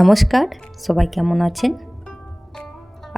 নমস্কার, সবাই কেমন আছেন?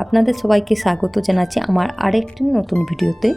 আপনাদের সবাইকে স্বাগত জানাচ্ছি আমার আরেকটি নতুন ভিডিওতে।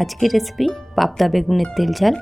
আজকের রেসিপি পাবদা বেগুনের তেল ঝাল।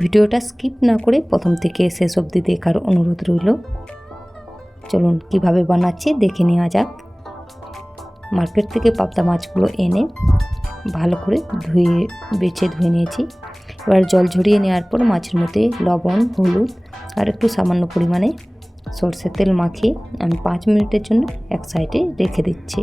ভিডিওটা স্কিপ না করে প্রথম থেকে শেষ অবধি দেখার অনুরোধ রইল। চলুন কীভাবে বানাচ্ছি দেখে নেওয়া যাক। মার্কেট থেকে পাবদা মাছগুলো এনে ভালো করে ধুয়ে, বেছে ধুয়ে নিয়েছি। এবার জল ঝরিয়ে নেওয়ার পর মাছের মধ্যে লবণ, হলুদ আর একটু সামান্য পরিমাণে সর্ষের তেল মাখিয়ে আমি পাঁচ মিনিটের জন্য এক সাইডে রেখে দিচ্ছি।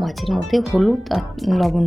মাছের মধ্যে হলুদ আর লবণ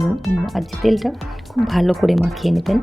আর যে তেলটা খুব ভালো করে মাখিয়ে নেবেন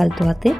আলতো হাতে।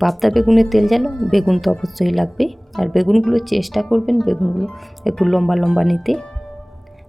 পাবদা বেগুনের তেল জ্বালো বেগুন তো অবশ্যই লাগবে, আর বেগুনগুলো চেষ্টা করবেন বেগুনগুলো একটু লম্বা লম্বা নিতে।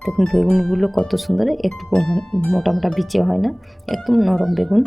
দেখুন বেগুনগুলো কত সুন্দর, একটু মোটা মোটা বিচে হয় না, একদম নরম বেগুন।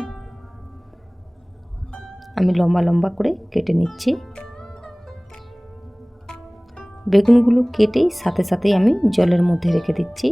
আমি লম্বা লম্বা করে কেটে নিচ্ছি। বেগুনগুলো কেটেই সাথে সাথেই আমি জলের মধ্যে রেখে দিচ্ছি।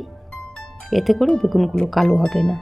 এতে করে বেগুনগুলো কালো হবে না।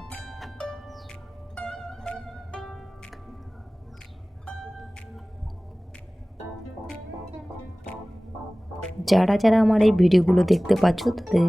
যারা যারা আমার এই ভিডিওগুলো দেখতে পাচ্ছ, তাদের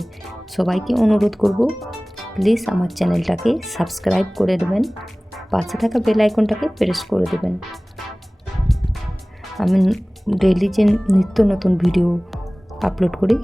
সবাইকে অনুরোধ করব, প্লিজ আমার চ্যানেলটাকে সাবস্ক্রাইব করে দেবেন। পাশে থাকা বেল আইকনটাকে প্রেস করে দেবেন। আমি ডেইলি যে নিত্য নতুন ভিডিও আপলোড করি,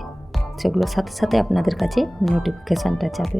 সেগুলোর সাথে সাথে আপনাদের কাছে নোটিফিকেশানটা যাবে।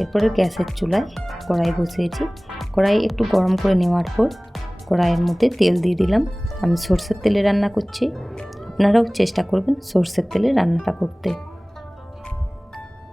এরপরে গ্যাসের চুলায় কড়াই বসিয়েছি। কড়াই একটু গরম করে নেওয়ার পর কড়াইয়ের মধ্যে তেল দিয়ে দিলাম। আমি সর্ষের তেলে রান্না করছি। আপনারাও চেষ্টা করবেন সর্ষের তেলে রান্নাটা করতে।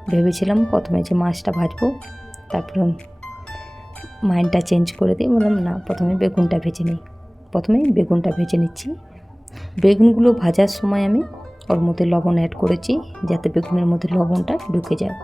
ভেবেছিলাম প্রথমে যে মাছটা ভাজবো তারপরে মাইন্ডটা চেঞ্জ করে দিই, বললাম, না, প্রথমে বেগুনটা ভেজে নিই। প্রথমে বেগুনটা ভেজে নিচ্ছি। বেগুনগুলো ভাজার সময় আমি ওর মধ্যে লবণ অ্যাড করেছি, যাতে বেগুনের মধ্যে লবণটা ঢুকে যায়।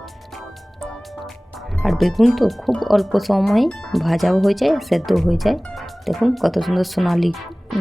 আর বেগুন তো খুব অল্প সময় ভাজাও হয়ে যায় সেদ্ধ হয়ে যায়। দেখুন, কত সুন্দর সোনালি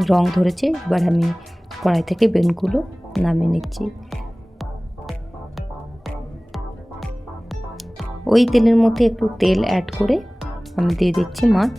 রং ধরেছে। এবার আমি কড়াই থেকে বেগুনগুলো নামিয়ে নিচ্ছি। ওই তেলের মধ্যে একটু তেল অ্যাড করে আমি দিয়ে দিচ্ছি মাছ।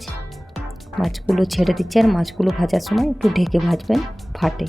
মাছগুলো ছেড়ে দিচ্ছি আর মাছগুলো ভাজার সময় একটু ঢেকে ভাজবেন ফাটে।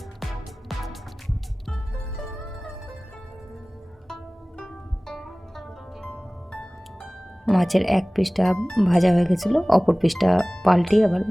মাছের এক পিসটা ভাজা হয়ে গেছিল, অপর পিসটা পাল্টিয়ে আবার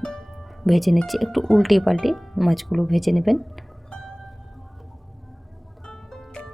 ভেজে নিচ্ছি। একটু উল্টিয়ে পাল্টে মাছগুলো ভেজে নেবেন।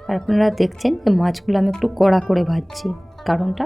আর আপনারা দেখছেন যে মাছগুলো আমি একটু কড়া করে ভাজছি। কারণটা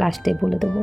লাস্টে বলে দেবো।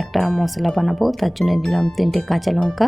একটা মশলা বানাবো, তার জন্য দিলাম তিনটে কাঁচা লঙ্কা,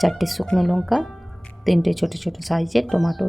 চারটে শুকনো লঙ্কা, তিনটে ছোটো ছোটো সাইজের টমাটো।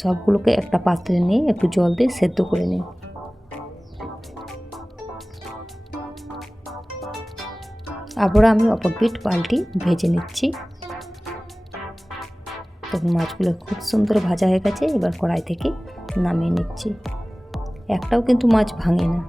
সবগুলোকে একটা পাত্রে নিয়ে একটু জল দিয়ে সেদ্ধ করে নিই। আবার আমি অপর পিঠ পাল্টি ভেজে নিচ্ছি। তখন মাছগুলো খুব সুন্দর ভাজা হয়ে গেছে, এবার কড়াই থেকে নামিয়ে নিচ্ছি। একটাও কিন্তু মাছ ভাঙে না।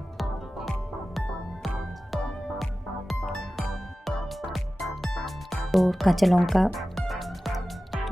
ওর কাঁচা লঙ্কা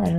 আর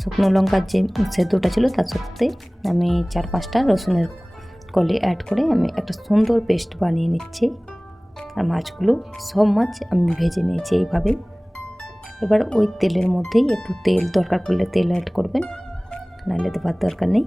শুকনো লঙ্কার যে সেদ্ধটা ছিল তার সত্ত্বে আমি চার পাঁচটা রসুনের কলি অ্যাড করে আমি একটা সুন্দর পেস্ট বানিয়ে নিচ্ছি। আর মাছগুলো সব মাছ আমি ভেজে নিয়েছি এইভাবেই। এবার ওই তেলের মধ্যেই একটু তেল দরকার পড়লে তেল অ্যাড করবেন, নাহলে দেওয়ার দরকার নেই।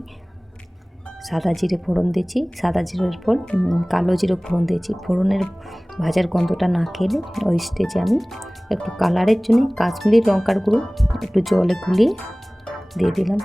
সাদা জিরে ফোড়ন দিয়েছি, সাদা জিরের পর কালো জিরে ফোড়ন দিয়েছি। ফোড়নের ভাজার গন্ধটা না খেলে ওই স্টেজে আমি একটু কালারের জন্য কাশ্মীরি লঙ্কার গুঁড়ো একটু জলে গুলিয়ে দিয়ে দিলাম।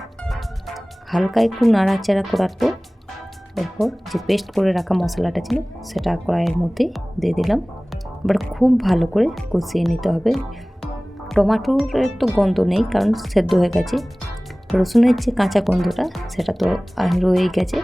হালকা একটু নাড়াচাড়া করার পর, এরপর যে পেস্ট করে রাখা মশলাটা ছিল, সেটা কড়াইয়ের মধ্যে দিয়ে দিলাম। এবার খুব ভালো করে কষিয়ে নিতে হবে। টমাটোর তো গন্ধ নেই, কারণ সেদ্ধ হয়ে গেছে। রসুনের যে কাঁচা গন্ধটা, সেটা তো রয়েই গেছে।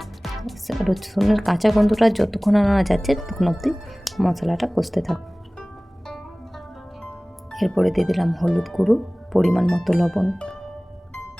রসুনের কাঁচা গন্ধটা যতক্ষণ আনা যাচ্ছে, ততক্ষণ অবধি মশলাটা কষতে থাক। এরপরে দিয়ে দিলাম হলুদ গুঁড়ো, পরিমাণ মতো লবণ।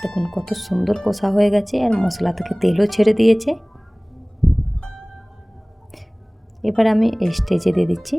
দেখুন কত সুন্দর কষা হয়ে গেছে, আর মশলা থেকে তেলও ছেড়ে দিয়েছে। এবার আমি স্টেজে দিয়ে দিচ্ছি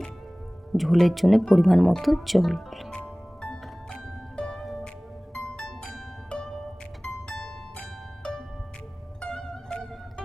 ঝোলের জন্য পরিমাণ মতো জল।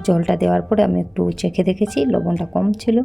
জলটা দেওয়ার পরে আমি একটু চেখে দেখেছি, লবণটা কম ছিল।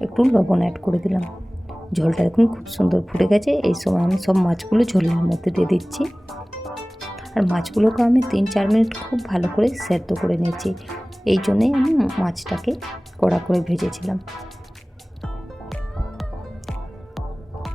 একটু লবণ অ্যাড করে দিলাম। ঝোলটা দেখুন খুব সুন্দর ফুটে গেছে। এই সময় আমি সব মাছগুলো ঝোলের মধ্যে দিয়ে দিচ্ছি। আর মাছগুলোকে আমি তিন চার মিনিট খুব ভালো করে সেদ্ধ করে নিয়েছি। এই জন্যেই আমি মাছটাকে কড়া করে ভেজেছিলাম।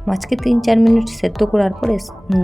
মাছকে তিন চার মিনিট সেদ্ধ করার পরে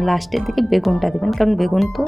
লাস্টের দিকে বেগুনটা দেবেন। কারণ বেগুন তো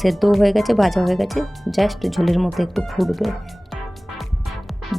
সেদ্ধও হয়ে গেছে ভাজা হয়ে গেছে জাস্ট ঝোলের মধ্যে একটু ফুটবে।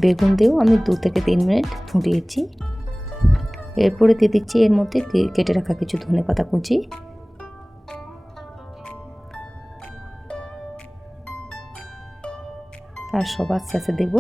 বেগুন দিয়েও আমি দু থেকে তিন মিনিট ফুটিয়েছি। এরপরে দিয়ে দিচ্ছি এর মধ্যে কেটে রাখা কিছু ধনে পাতা কুচি। আর সবার শেষে দেব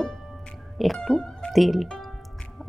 একটু তেল।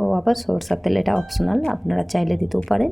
ও আবার সরষার তেল, এটা অপশনাল আপনারা চাইলে দিতেও পারেন,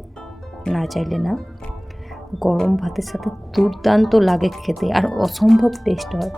না চাইলে না। গরম ভাতের সাথে দুর্দান্ত লাগে খেতে আর অসম্ভব টেস্ট হয়।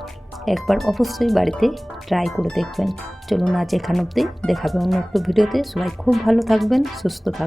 একবার অবশ্যই বাড়িতে ট্রাই করে দেখবেন। চলুন আজ এখান অব্দি দেখাবে অন্য একটু ভিডিওতে সবাই খুব ভালো থাকবেন, সুস্থ থাকবেন।